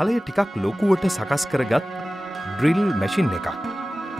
තලය ටිකක් ලොකුවට සකස් කරගත් ඩ්‍රිල් මැෂින් එකක්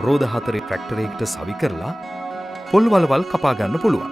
රෝධ හතරේ ට්‍රක්ටරේක්ට සවි කරලා පොල්වලවල් කපාගන්න පුළුවන්.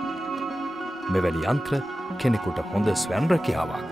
මෙවැනි යන්ත්‍ර කෙනෙකුට හොඳ ස්වැන්රකියාවක්.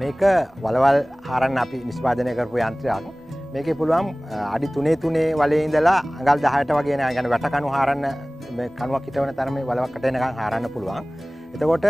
මේක වලවල් හරන්න අපි නිස්පාදනය කරපු යන්ත්‍රයක් මේක පුළුවන් අඩි තුනේ තුනේ වලේ ඉඳලා අඟල් දහයට වගේ නෑ ගැන වැටකණු හරන්න කනුවක් හිටවන තරම වලවක්කට එනකම් හරන්න පුළුවන්. එතකොට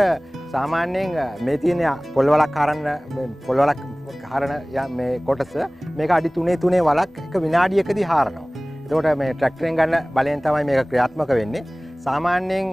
සාමාන්‍යයෙන් මේ තියෙන පොල්වලක් හරන්න පොල්වලක් හරණ මේ කොටස මේක අඩි තුනේ තුනේ වලක් එක විනාඩියකදී හාරනවා. එතකොට මේ ට්‍රැක්ටරෙන් ගන්න බලයෙන් තමයි මේක ක්‍රියාත්මක වෙන්නේ. සාමාන්‍යයෙන්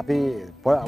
අපි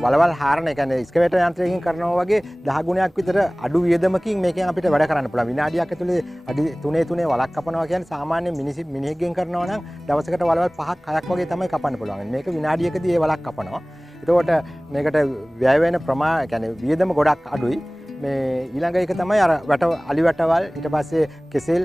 වලවල් හාරණ එකන ස්කවේට යන්ත්‍රයකින් කරනවා වගේ දහගුණයක් විතර අඩු වියදමකින් මේක අපිට වැඩ කරන්න පුළ විනාඩියක් ඇතුළේ අඩි තුනේ තුනේ වලක් කපනවා කියන සාමාන්‍ය මිනිසි මිනිහෙක්ගෙන් කරනවා නම් දවසකට වලවල් පහක් හයක් වගේ තමයි කපන්න පුළුවන් මේක විනාඩියකදී ඒ වලක් කපනවා එතකොට මේකට ව්‍යයවෙන ප්‍රමා ගැන වියදම ගොඩක් අඩුයි මේ ඊළඟ එක තමයි අර වැට අලි වැටවල් ඊට පස්සේ කෙසෙල්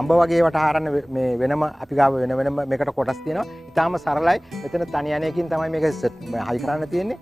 අඹ වගේ වටහරන්න මේ වෙනම අපි ගාව වෙන වෙනම මේකට කොටස් තියෙනවා. ඊටාම සරලයි. මෙතන තනි යන්නේකින් තමයි මේක හයි කරන්න තියෙන්නේ.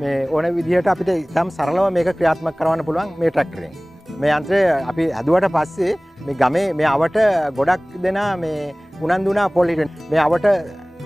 මේ ඕන විදිහට අපිට ඊටාම සරලව මේක ක්‍රියාත්මක කරවන්න පුළුවන් මේ ට්‍රැක්ටරෙන්. මේ යන්ත්‍රය අපි ඇදුවට පස්සේ මේ ගමේ මේ අවට ගොඩක් දෙනා මේ උනන්දුනා පොල්ලිට මේ අවට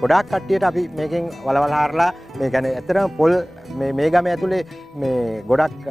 ගොඩක් කට්ටියට අපි මේකින් වලවල්හාරලා මේ ගැන ඇතරම පොල් මේ ගම ඇතුළේ මේ ගොඩක්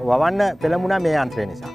වවන්න පෙළමුණ මේ අන්ත්‍රය නිසා.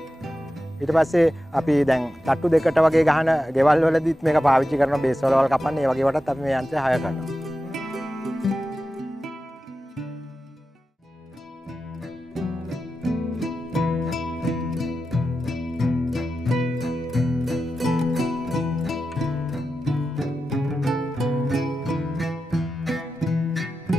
ඊට පස්සේ අපි දැන් තට්ටු දෙකට වගේ ගහන ගෙවල් වලදිත් මේක පාවිච්චි කරන බේස්වලවල් කපන්නේ වගේ වටත් අපි මේ යන්ත්‍රය හය කරනවා.